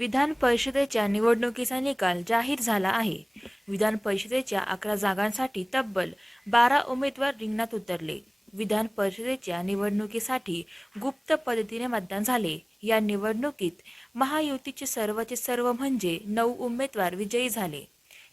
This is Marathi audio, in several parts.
विधान परिषदेच्या निवडणुकीचा निकाल जाहीर झाला आहे. विधान परिषदेच्या अकरा जागांसाठी तब्बल बारा उमेदवार रिंगणात उतरले. विधान परिषदेच्या निवडणुकीसाठी गुप्त पद्धतीने मतदान झाले. या निवडणुकीत महायुतीचे सर्वचे सर्व म्हणजे नऊ उमेदवार विजयी झाले.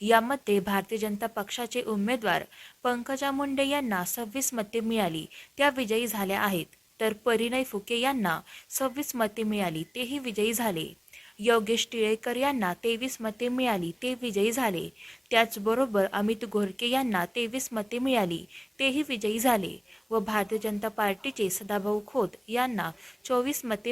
यामध्ये भारतीय जनता पक्षाचे उमेदवार पंकजा मुंडे यांना सव्वीस मते मिळाली त्या विजयी झाल्या आहेत. तर परिणय फुके यांना सव्वीस मते मिळाली तेही विजयी झाले. योगेश टिळेकर यांना तेवीस मते मिळाली ते विजयी झाले. त्याचबरोबर अमित गोरके यांना तेवीस मते मिळाली तेही विजयी झाले व भारतीय जनता पार्टीचे सदाभाऊ खोत यांना चोवीस मते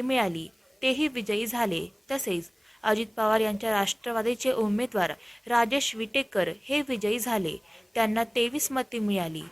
मिळाली तेही विजयी झाले. तसेच अजित पवार यांच्या राष्ट्रवादीचे उमेदवार राजेश विटेकर हे विजयी झाले त्यांना तेवीस मते मिळाली.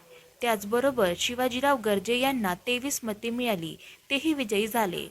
त्याचबरोबर शिवाजीराव गर्जे यांना तेवीस मते मिळाली तेही विजयी झाले.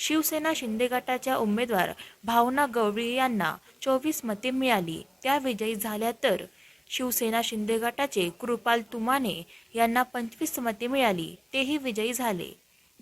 शिवसेना शिंदे गटाच्या उमेदवार भावना गवळी यांना चोवीस मते मिळाली. त्या विजयी झाल्या तर शिवसेना शिंदे गटाचे कृपाल तुमाने यांना पंचवीस मते मिळाली. तेही विजयी झाले.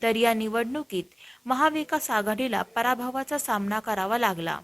तर या निवडणुकीत महाविकास आघाडीला पराभवाचा सामना करावा लागला.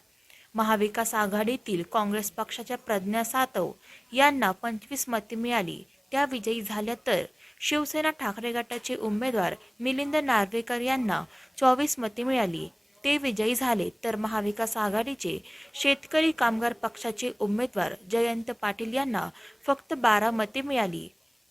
महाविकास आघाडीतील काँग्रेस पक्षाच्या प्रज्ञा सातव यांना पंचवीस मते मिळाली. त्या विजयी झाल्या तर शिवसेना ठाकरे गटाचे उमेदवार मिलिंद नार्वेकर यांना चोवीस मते मिळाली. ते विजयी झाले तर महाविकास आघाडीचे शेतकरी कामगार पक्षाचे उमेदवार जयंत पाटील यांना फक्त बारा मते मिळाली.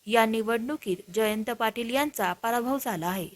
या निवडणुकीत जयंत पाटील यांचा पराभव झाला आहे.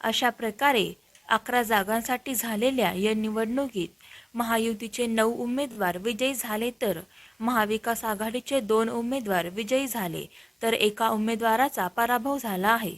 अशा प्रकारे अकरा जागांसाठी झालेल्या या निवडणुकीत महायुतीचे नऊ उमेदवार विजयी झाले तर महाविकास आघाडीचे दोन उमेदवार विजयी झाले तर एका उमेदवाराचा पराभव झाला आहे.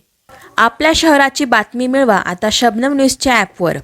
आपल्या शहराची बातमी मिळवा आता शबनम न्यूजच्या ॲपवर.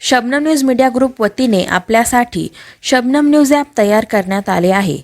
शबनम न्यूज मीडिया ग्रुप वतीने आपल्यासाठी शबनम न्यूज ॲप तयार करण्यात आले आहे.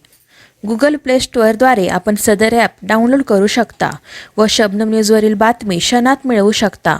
गुगल प्ले स्टोअरद्वारे आपण सदर ॲप डाउनलोड करू शकता व शबनम न्यूजवरील बातमी क्षणात मिळवू शकता.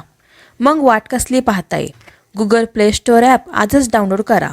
मग वाट कसली पाहताय? गुगल प्ले स्टोअर ॲप आजच डाउनलोड करा.